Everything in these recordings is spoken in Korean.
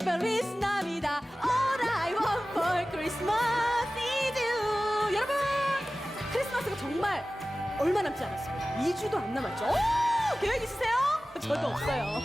Feliz Navidad. All I want for Christmas is you. 여러분, 크리스마스가 정말 얼마 남지 않았습니다. 2주도 안 남았죠. 오, 계획 있으세요? 저도 없어요.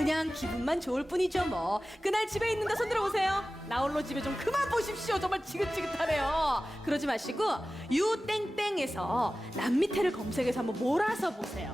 그냥 기분만 좋을 뿐이죠 뭐. 그날 집에 있는데 손 들어보세요. 나 홀로 집에 좀 그만 보십시오. 정말 지긋지긋하네요. 그러지 마시고 유땡땡에서 남미태를 검색해서 한번 몰아서 보세요.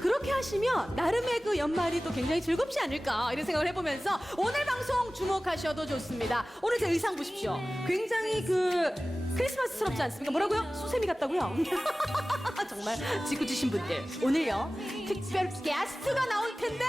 그렇게 하시면 나름의 그 연말이 또 굉장히 즐겁지 않을까 이런 생각을 해보면서 오늘 방송 주목하셔도 좋습니다. 오늘 제 의상 보십시오. 굉장히 그 크리스마스스럽지 않습니까? 뭐라고요? 수세미 같다고요? 정말 짓궂으신 분들 오늘요 특별 게스트가 나올 텐데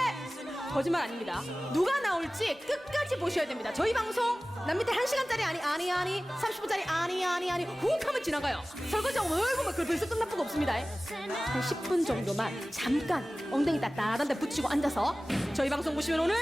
거짓말 아닙니다. 누가 나올지 끝까지 보셔야 됩니다. 저희 방송 남밑에 1시간짜리 아니 아니 아니 30분짜리 아니 아니 아니 훅 하면 지나가요. 설거지하고 얼굴 막 벌써 끝날 거 없습니다. 한 10분 정도만 잠깐 엉덩이 따뜻한 데 붙이고 앉아서 저희 방송 보시면 오늘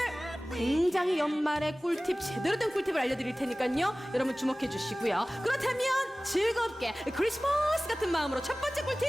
굉장히 연말의 꿀팁 제대로 된 꿀팁을 알려드릴 테니까요. 여러분 주목해 주시고요. 그렇다면 즐겁게 크리스마스 같은 마음으로 첫 번째 꿀팁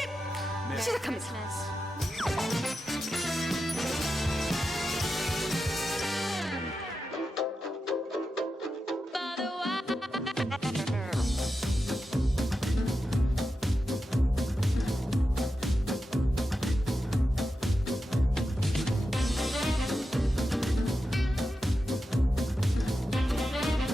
시작합니다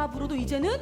일반 장갑으로도 이제는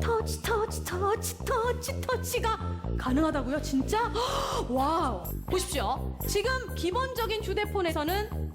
터치 터치 터치 터치 터치가 가능하다고요? 진짜? 와우! 보십시오. 지금 기본적인 휴대폰에서는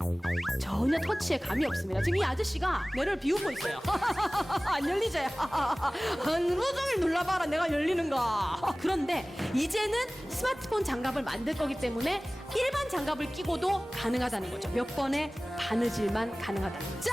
전혀 터치에 감이 없습니다. 지금 이 아저씨가 뇌를 비우고 있어요. 안 열리지? 하루 종일 눌러봐라 내가 열리는가. 그런데 이제는 스마트폰 장갑을 만들 거기 때문에 일반 장갑을 끼고도 가능하다는 거죠. 몇 번의 바느질만 가능하다는 거죠. 자!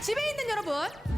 집에 있는 여러분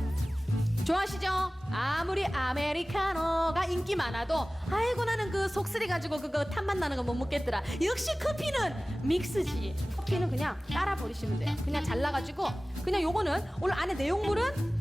좋아하시죠? 아무리 아메리카노가 인기 많아도 아이고 나는 그 속쓰리 가지고 그거 탄맛 나는 거 못 먹겠더라. 역시 커피는 믹스지. 커피는 그냥 따라 버리시면 돼요. 그냥 잘라가지고 그냥 요거는 오늘 안에 내용물은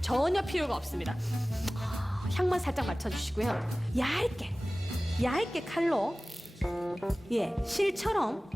전혀 필요가 없습니다. 향만 살짝 맞춰주시고요. 얇게 얇게 칼로 예 실처럼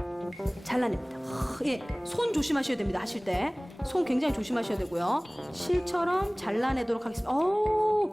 잘라냅니다. 아, 예, 손 조심하셔야 됩니다. 하실 때. 손 굉장히 조심하셔야 되고요. 실처럼 잘라내도록 하겠습니다. 오,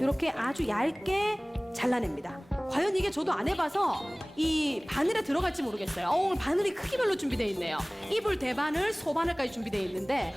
이렇게 아주 얇게 잘라냅니다. 과연 이게 저도 안 해봐서 이 바늘에 들어갈지 모르겠어요. 어, 오늘 바늘이 크기별로 준비되어 있네요. 이불 대바늘, 소바늘까지 준비되어 있는데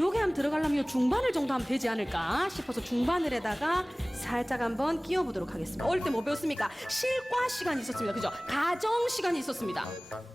요게 한번 들어가려면 요 중바늘 정도 하면 되지 않을까 싶어서 중바늘에다가 살짝 한번 끼워보도록 하겠습니다. 어릴 때 뭐 배웠습니까? 실과 시간이 있었습니다. 그죠? 가정 시간이 있었습니다.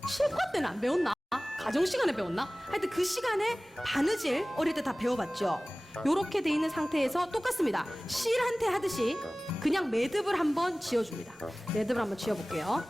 실과 때는 안 배웠나? 가정 시간에 배웠나? 하여튼 그 시간에 바느질 어릴 때 다 배워봤죠. 요렇게 돼 있는 상태에서 똑같습니다. 실한테 하듯이 그냥 매듭을 한번 지어줍니다. 매듭을 한번 지어볼게요.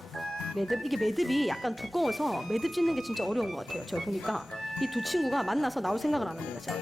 매듭 이게 매듭이 약간 두꺼워서 매듭 짓는 게 진짜 어려운 것 같아요. 제가 보니까 이 두 친구가 만나서 나올 생각을 안 합니다. 제가.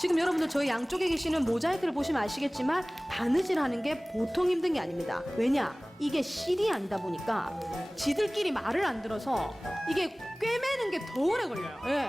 지금 여러분들 저희 양쪽에 계시는 모자이크를 보시면 아시겠지만 바느질 하는 게 보통 힘든 게 아닙니다. 왜냐? 이게 실이 아니다 보니까 지들끼리 말을 안 들어서 이게 꿰매는 게 더 오래 걸려요. 예.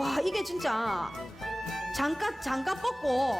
와 이게 진짜 장갑 장갑 벗고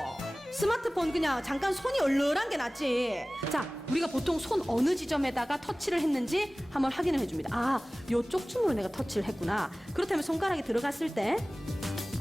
스마트폰 그냥 잠깐 손이 얼얼한 게 낫지. 자, 우리가 보통 손 어느 지점에다가 터치를 했는지 한번 확인을 해줍니다. 아, 요쪽쯤으로 내가 터치를 했구나. 그렇다면 손가락이 들어갔을 때,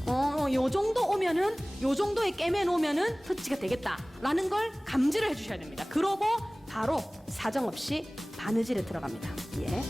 어, 요 정도 오면은, 요 정도에 깨매 놓으면은 터치가 되겠다 라는 걸 감지를 해주셔야 됩니다. 그러고 바로 사정없이 바느질에 들어갑니다. 예.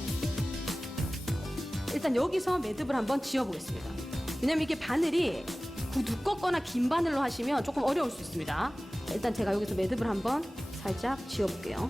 일단 여기서 매듭을 한번 지어보겠습니다. 왜냐면 이게 바늘이 구- 두껍거나 긴 바늘로 하시면 조금 어려울 수 있습니다. 일단 제가 여기서 매듭을 한번 살짝 지어볼게요.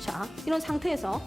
자, 이런 상태에서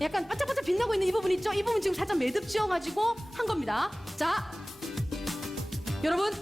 약간 반짝반짝 빛나고 있는 이 부분 있죠? 이 부분 지금 살짝 매듭 지어가지고 한 겁니다. 자, 여러분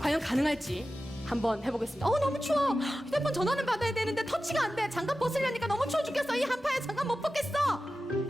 과연 가능할지 한번 해보겠습니다. 어 너무 추워. 휴대폰 전화는 받아야 되는데 터치가 안 돼. 장갑 벗으려니까 너무 추워 죽겠어. 이 한파에 장갑 못 벗겠어.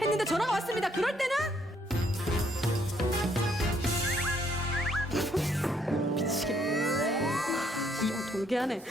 했는데 전화가 왔습니다. 그럴 때는 좀 돌게 하네.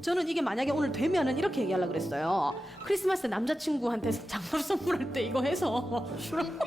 저는 이게 만약에 오늘 되면은 이렇게 얘기하려고 그랬어요. 크리스마스 때 남자친구한테 장갑 선물할 때 이거 해서 주라고.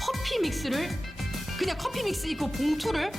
커피 믹스를 그냥 커피 믹스 있고 봉투를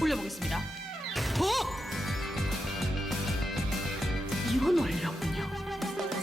올려보겠습니다. 어? 이건 원료군요.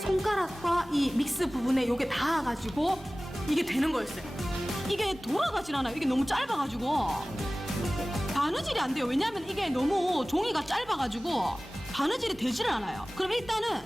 손가락과 이 믹스 부분에 요게 닿아가지고 이게 되는 거였어요. 이게 돌아가질 않아요. 이게 너무 짧아가지고 바느질이 안 돼요. 왜냐하면 이게 너무 종이가 짧아가지고 바느질이 되지를 않아요. 그럼 일단은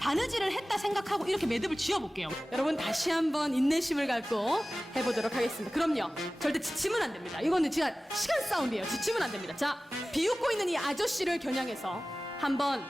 바느질을 했다 생각하고 이렇게 매듭을 지어볼게요. 여러분 다시 한번 인내심을 갖고 해보도록 하겠습니다. 그럼요. 절대 지치면 안 됩니다. 이거는 진짜 시간 싸움이에요. 지치면 안 됩니다. 자, 비웃고 있는 이 아저씨를 겨냥해서 한번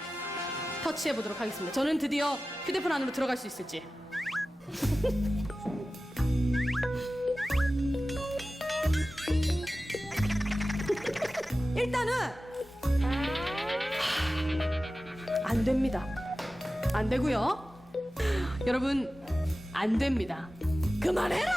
터치해 보도록 하겠습니다. 저는 드디어 휴대폰 안으로 들어갈 수 있을지. 일단은 하, 안 됩니다. 안 되고요. 여러분 안 됩니다. 그만해라.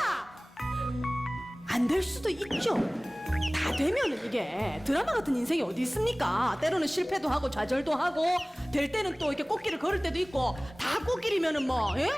안 될 수도 있죠. 다 되면은 이게 드라마 같은 인생이 어디 있습니까? 때로는 실패도 하고 좌절도 하고 될 때는 또 이렇게 꽃길을 걸을 때도 있고 다 꽃길이면은 뭐 예?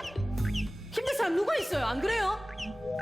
힘들 사람 누가 있어요? 안 그래요?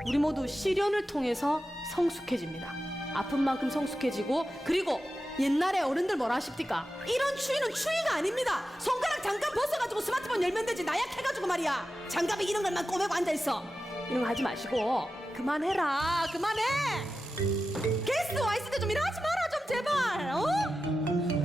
우리 모두 시련을 통해서 성숙해집니다. 아픈 만큼 성숙해지고 그리고 옛날에 어른들 뭐라 하십니까? 이런 추위는 추위가 아닙니다. 손가락 잠깐 벗어가지고 스마트폰 열면 되지 나약해가지고 말이야. 장갑에 이런 것만 꼬매고 앉아 있어. 이런 거 하지 마시고 그만해라. 그만해. 게스트 와 있을 때좀 이러지 마라 좀 제발. 어?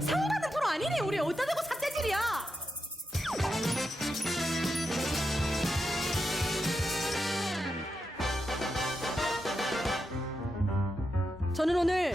상 받는 프로 아니니 우리 어디다 대고 삿대질이야. 저는 오늘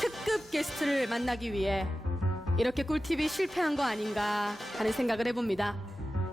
특급 게스트를 만나기 위해 이렇게 꿀팁이 실패한 거 아닌가 하는 생각을 해봅니다.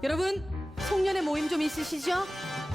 여러분, 송년회 모임 좀 있으시죠?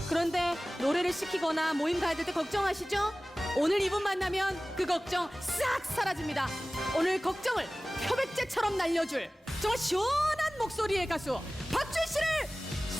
그런데 노래를 시키거나 모임 가야 될 때 걱정하시죠? 오늘 이분 만나면 그 걱정 싹 사라집니다. 오늘 걱정을 표백제처럼 날려줄 정말 시원한 목소리의 가수 박준 씨를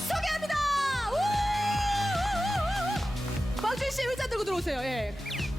소개합니다. 우! 박준 씨 의자 들고 들어오세요. 예.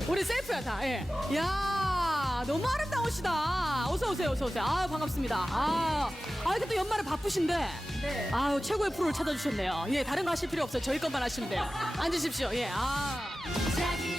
우리 셀프야 다. 예. 야 너무 아름다우시다. 어서 오세요, 어서 오세요. 아 반갑습니다. 아, 아 이게 또 연말에 바쁘신데. 네. 아 최고의 프로를 찾아주셨네요. 예, 다른 거 하실 필요 없어요. 저희 것만 하시면 돼요. 앉으십시오. 예, 아. 자기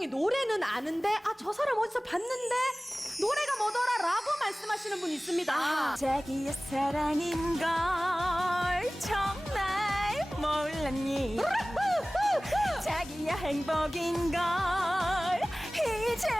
분명히 노래는 아는데 아 저 사람 어디서 봤는데? 노래가 뭐더라라고 말씀하시는 분 있습니다. 자기야 사랑인 걸 정말 몰랐니? 자기야 행복인 걸 이젠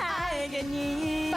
알겠니?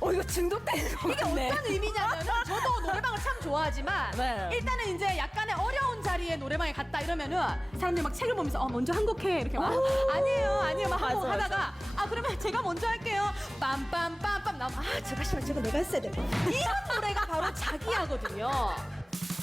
어 이거 중독되는 거 이게 어떤 의미냐면 저도 노래방을 참 좋아하지만 네. 일단은 이제 약간의 어려 운 자리에 노래방에 갔다 이러면은 사람들이 막 책을 보면서 어 먼저 한 곡 해 이렇게 막 아니에요 아니에요 막 하고 맞아. 하다가 아 그러면 제가 먼저 할게요 빰빰빰빰 나아 저거 씨발 저거 내가 했어야 돼 이런 노래가 바로 자기야거든요.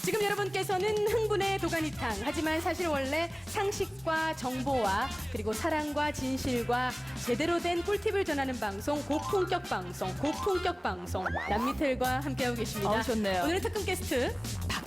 지금 여러분께서는 흥분의 도가니탕 하지만 사실 원래 상식과 정보와 그리고 사랑과 진실과 제대로 된 꿀팁을 전하는 방송 고품격 방송 고품격 방송 남미텔과 함께하고 계십니다. 어, 좋네요. 오늘의 특급 게스트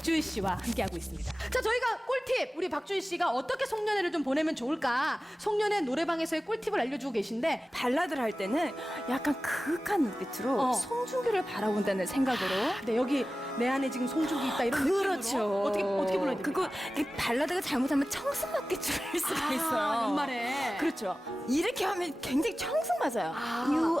박주희 씨와 함께하고 있습니다. 자 저희가 꿀팁 우리 박주희 씨가 어떻게 송년회를 좀 보내면 좋을까 송년회 노래방에서의 꿀팁을 알려주고 계신데 발라드를 할 때는 약간 그윽한 눈빛으로 어. 송중기를 바라본다는 생각으로 네 여기 내 안에 지금 송중기 있다 이런 느낌으로 그렇죠. 어떻게 어떻게 불러야 됩니까? 그거 그 발라드가 잘못하면 청승맞게 줄일 수가 아, 있어요. 연말에. 그렇죠. 이렇게 하면 굉장히 청승 맞아요. 아. You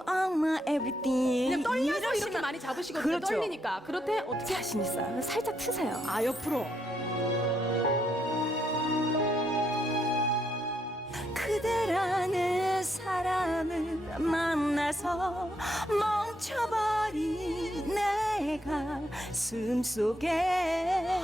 are my everything. 그냥 떨려서 이렇게 이러시면 많이 잡으시거든요. 그렇죠. 떨리니까. 그렇대 어떻게? 자신 있어요. 살짝 트세요. 아 옆으로. 그대라는 사람을 만나서 멈춰버린 내내 가슴 속에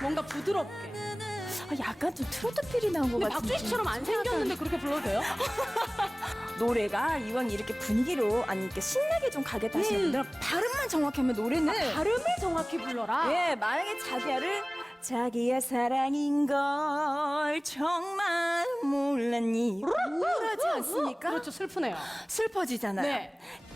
뭔가 부드럽게. 아, 약간 좀 트로트 필이 나온 것 근데 같은데 박주희 씨처럼 안 생겼는데 그렇게 불러도 돼요? 노래가 이왕 이렇게 분위기로 아니 이렇게 신나게 좀 가겠다 하시는 음. 분들은 발음만 정확하면 노래는 발음을 정확히 불러라. 예 만약에 자기야를 자기야 사랑인 걸 정말 몰랐니 우울하지 않습니까? 그렇죠, 슬프네요. 슬퍼지잖아요 네.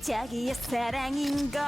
자기야 사랑인 걸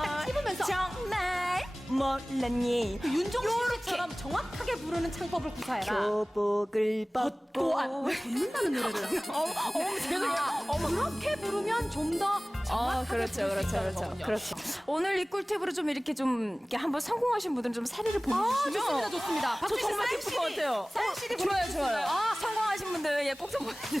씹으면서. 정말 몰랐니 윤종신 씨처럼 정확하게 부르는 창법을 구사해라. 교복을 벗고 또 아, 왜 듣는다는 노래를. 어머, 어머, 죄송해요. 어머, 그렇게 부르면 좀 더 어, 그렇죠, 그렇죠, 그렇죠. 그렇죠. 오늘 이 꿀팁으로 좀 이렇게 좀 이렇게 한번 성공하신 분들은 좀 사례를 보내주시면 좋습니다, 좋습니다. 저 박주희 씨 정말 기쁠 것 같아요. 사인 CD 좋아요, 보내주셨어요. 좋아요. 아, 성공하신 분들 예, 꼭좀 보내주세요.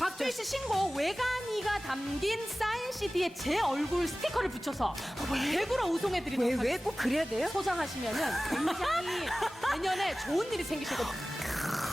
박주희 씨 신곡 외관이가 담긴 사인 CD에 제 얼굴 스티커를 붙여서 대구로 우송해드리도록 왜. 왜 꼭 그래야 돼요? 소장하시면은 굉장히 내년에 좋은 일이 생기실 겁니다.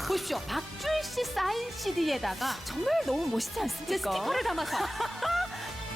보십시오. 박주희 씨 사인 CD에다가 정말 너무 멋있지 제 않습니까? 스티커를 담아서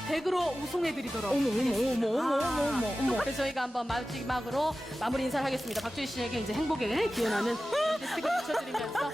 댁으로 우송해드리도록 어머, 어머, 어머, 어머, 어머, 어머, 어머. 그래서 저희가 한번 마지막으로 마무리 인사를 하겠습니다. 박주희 씨에게 이제 행복에 기원하는 이제 스티커 붙여드리면서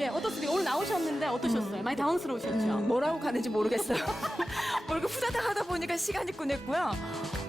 예 어떻습니까? 오늘 나오셨는데 어떠셨어요? 많이 당황스러우셨죠? 뭐라고 가는지 모르겠어요. 뭐 이렇게 후다닥 하다 보니까 시간이 끝냈고요.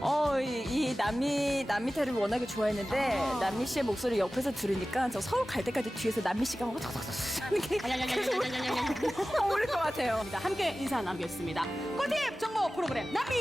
어, 이, 이 남미, 남미타를 워낙에 좋아했는데, 아. 남미 씨의 목소리 옆에서 들으니까 저 서울 갈 때까지 뒤에서 남미 씨가 막 탁탁탁 하는 게 계속 어울릴 것 같아요. 함께 인사 나누겠습니다. 꿀팁 정보 프로 그램. 나비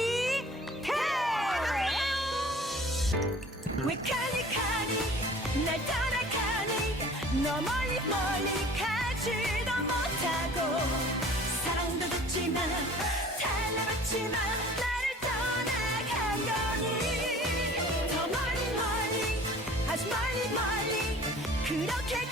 태왜 가니 가니 날 떠나가니 너 멀리 멀리 가지도 못하고. 사랑도 줬지만 달라붙지만 나를 떠나간 거니. 더 멀리 멀리 아주 멀리 멀리 그렇게